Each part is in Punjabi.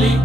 ਬਾਲੀ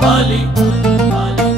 ਬਾਲੀ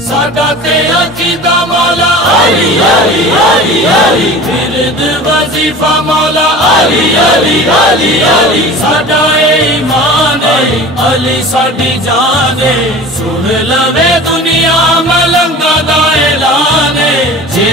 ਸਾਡਾ ਤੇ ਅਕੀਦਾ ਮੌਲਾ ਅਲੀ ਅਲੀ ਅਲੀ ਅਲੀ ਫਿਰਦ ਵਜ਼ੀਫਾ ਮੌਲਾ ਅਲੀ ਅਲੀ ਅਲੀ ਅਲੀ ਸਾਡਾ ਏ ਈਮਾਨ ਏ ਅਲੀ ਸਾਡੀ ਜਾਨ ਏ ਸੁਣ ਲਵੇ ਦੁਨੀਆ ਮਲੰਗਾ ਦਾ ਐਲਾਨ ਏ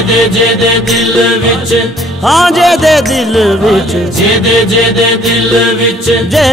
ਜਿਹਦੇ ਜਿਹਦੇ ਦਿਲ ਵਿੱਚ। ਹਾਂ ਜੇ ਦੇ ਦਿਲ ਵਿੱਚ। ਜਿਹਦੇ ਜਿਹਦੇ ਦਿਲ ਵਿੱਚ। ਜੇ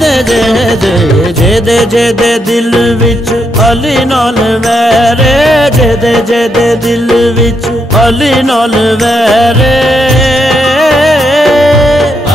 ਦੇ ਜੇ ਦੇ ਜੇ ਦੇ ਜੇ ਦੇ ਦਿਲ ਵਿੱਚ। ਅਲੀ ਨਾਲ ਵੈਰੇ। ਜੇ ਦੇ ਜੇ ਦੇ ਦਿਲ ਵਿੱਚ। ਅਲੀ ਨਾਲ ਵੈਰੇ।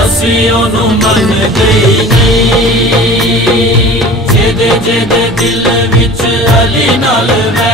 ਅਸੀਂ ਉਹਨੂੰ ਮੰਨਦੇ ਹੀ ਨਹੀਂ। ਜਿਹਦੇ ਜਿਹਦੇ ਦਿਲ ਵਿੱਚ ਅਲੀ ਨਾਲ ਵੈਰੇ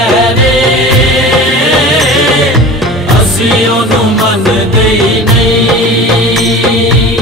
ਮੰਨਦੇ ਹੀ ਨਹੀਂ।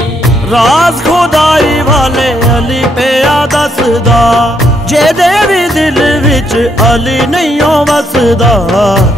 ਰਾਜ਼ ਖੁਦਾਈ ਵਾਲੇ ਅਲੀ ਪਿਆ ਦੱਸਦਾ, ਜਿਹਦੇ ਵੀ ਦਿਲ ਵਿੱਚ ਅਲੀ ਨਹੀਂ ਓ ਵਸਦਾ।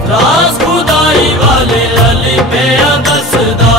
ਰਾਜ਼ ਖੁਦਾਈ ਵਾਲੇ ਅਲੀ ਪਿਆ ਦੱਸਦਾ,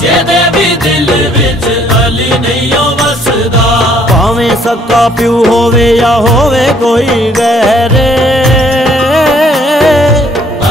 ਜਿਹਦੇ ਵੀ ਦਿਲ ਵਿੱਚ ਅਲੀ ਨਹੀਂ ਉਹ ਵਸਦਾ। ਭਾਵੇਂ ਸੱਕਾ ਪਿਓ ਹੋਵੇ ਜਾਂ ਹੋਵੇ ਕੋਈ ਗੈਰੇ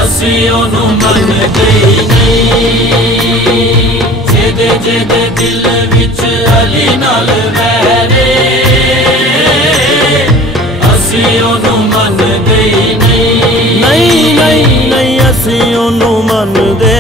ਅਸੀਂ ਉਹਨੂੰ ਮੰਨਦੇ ਹੀ ਜਿਹਦੇ ਦਿਲ ਵਿੱਚ ਅਲੀ ਨਾਲ ਵੈਰੇ ਅਸੀਂ ਉਹਨੂੰ ਮੰਨਦੇ ਨਹੀਂ। ਨਹੀਂ ਨਹੀਂ ਨਹੀਂ, ਅਸੀਂ ਉਹਨੂੰ ਮੰਨਦੇ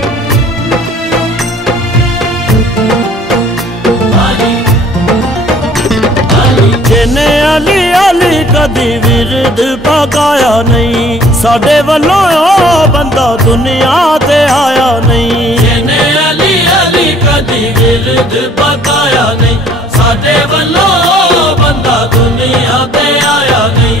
ਕਦੀ ਵਿਰਦ ਪਕਾਇਆ ਨਹੀਂ। ਸਾਡੇ ਵੱਲੋਂ ਉਹ ਬੰਦਾ ਦੁਨੀਆ ਤੇ ਆਇਆ ਨਹੀਂ। ਜਿਹਨੇ ਅਲੀ ਅਲੀ ਕਦੀ ਵਿਰਦ ਪਕਾਇਆ ਨਹੀਂ। ਸਾਡੇ ਵੱਲੋਂ ਬੰਦਾ ਦੁਨੀਆ ਤੇ ਆਇਆ ਨਹੀਂ।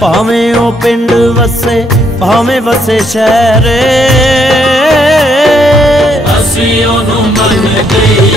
ਭਾਵੇਂ ਉਹ ਪਿੰਡ ਵਸੇ ਭਾਵੇਂ ਵਸੇ ਸ਼ਹਿਰੇ। ਅਸੀਂ ਉਹਨੂੰ ਮੰਨਦੇ ਹੀ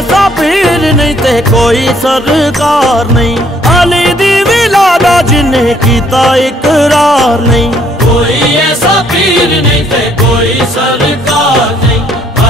ਐਸਾ ਪੀਰ ਨਹੀਂ ਤੇ ਕੋਈ ਸਰਕਾਰ ਨਹੀਂ। ਅਲੀ ਦੀ ਵਿਲਾਦਾ ਜਿਨੇ ਕੀਤਾ ਇਕਰਾਰ ਨਹੀਂ। ਕੋਈ ਐਸਾ ਪੀਰ ਨਹੀਂ ਤੇ ਕੋਈ ਸਰਕਾਰ ਨਹੀਂ।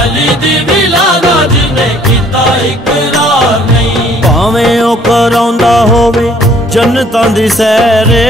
ਅਲੀ ਦੀ ਵਿਲਾਦਾ ਜਿਹਨੇ ਕੀਤਾ ਇਕਰਾਰ ਨਹੀਂ। ਭਾਵੇਂ ਉਹ ਕਰਾਉਂਦਾ ਹੋਵੇ ਜੰਨਤਾਂ ਦੀ ਸੈਰੇ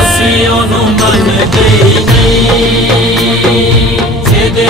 ਅਸੀਂ ਉਹਨੂੰ ਮੰਨਦੇ ਨਹੀਂ।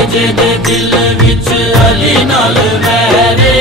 ਜਿਹਦੇ ਦਿਲ ਵਿੱਚ ਅਲੀ ਨਾਲ ਵੈਰੇ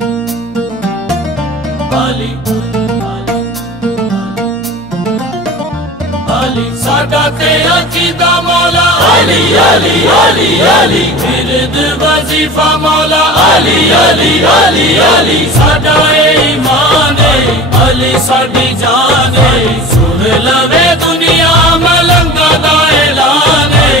ਅਲੀ ਅਲੀ ਅਲੀ ਅਲੀ ਫਿਰਦ ਵਜ਼ੀਫਾ ਮੌਲਾ ਅਲੀ ਅਲੀ ਅਲੀ ਅਲੀ ਸਾਡਾ ਏ ਈਮਾਨ ਏ ਅਲੀ ਸਾਡੀ ਜਾਨ ਏ ਸੁਣ ਲਵੇ ਦੁਨੀਆ ਮਲੰਗਾ ਦਾ ਐਲਾਨ ਏ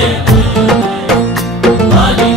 ਅਲੀ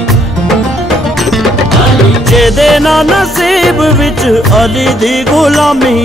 ਅਲੀ ਜਿਹਦੇ ਨਾਲ ਨਸੀਬ ਵਿੱਚ ਅਲੀ ਦੀ ਗੁਲਾਮੀ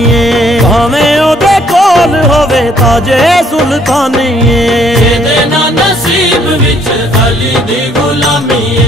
ਹੋਵੇ ਤਾਜੇ ਸੁਲਤਾਨੀ ਏ ਜਿਹਦੇ ਨਾ ਨਸੀਬ ਵਿੱਚ ਅਲੀ ਦੀ ਗੁਲਾਮੀ ਏ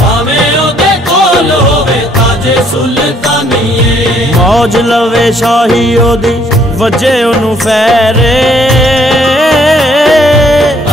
ਭਾਵੇਂ ਉਹਦੇ ਕੋਲ ਹੋਵੇ ਤਾਜੇ ਸੁਲਤਾਨੀ ਏ ਮੌਜ ਲਵੇ ਸ਼ਾਹੀ ਉਹਦੀ ਵਜੇ ਉਹਨੂੰ ਫੈਰੇ।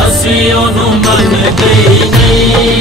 ਅਸੀਂ ਉਹਨੂੰ ਮੰਨਦੇ ਹੀ ਨਹੀਂ।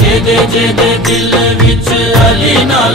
ਜਿਹਦੇ ਜਿਹਦੇ ਦਿਲ ਵਿੱਚ ਅਲੀ ਨਾਲ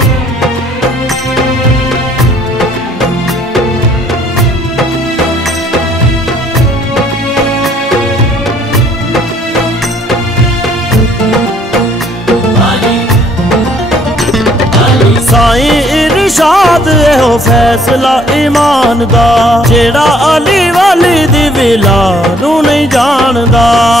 ਇਹੋ ਫੈਸਲਾ ਈਮਾਨ ਦਾ। ਜਿਹੜਾ ਅਲੀ ਵਾਲੀ ਦੀ ਵਿਲਾ ਨੂੰ ਨਹੀਂ ਜਾਣਦਾ।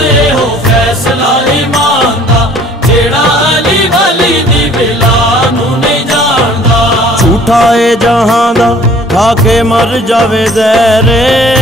ਇਹੋ ਫੈਸਲਾ ਇਮਾਨ ਦਾ। ਜਿਹੜਾ ਅਲੀ ਵਲੀ ਦੀ ਬਿਲਾ ਨੂੰ ਨਹੀਂ ਜਾਣਦਾ। ਝੂਠਾ ਏ ਜਹਾਂ ਦਾ ਖਾ ਕੇ ਮਰ ਜਾਵੇ ਜ਼ਹਿਰੇ।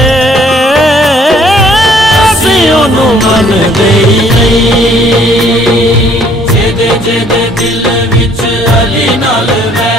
ਅਸੀਂ ਉਹਨੂੰ ਮੰਨਦੇ ਹੀ ਨਹੀਂ। ਜਿਹਦੇ ਜਿਹਦੇ ਦਿਲ ਵਿੱਚ ਅਲੀ ਨਾਲ ਵੈਰ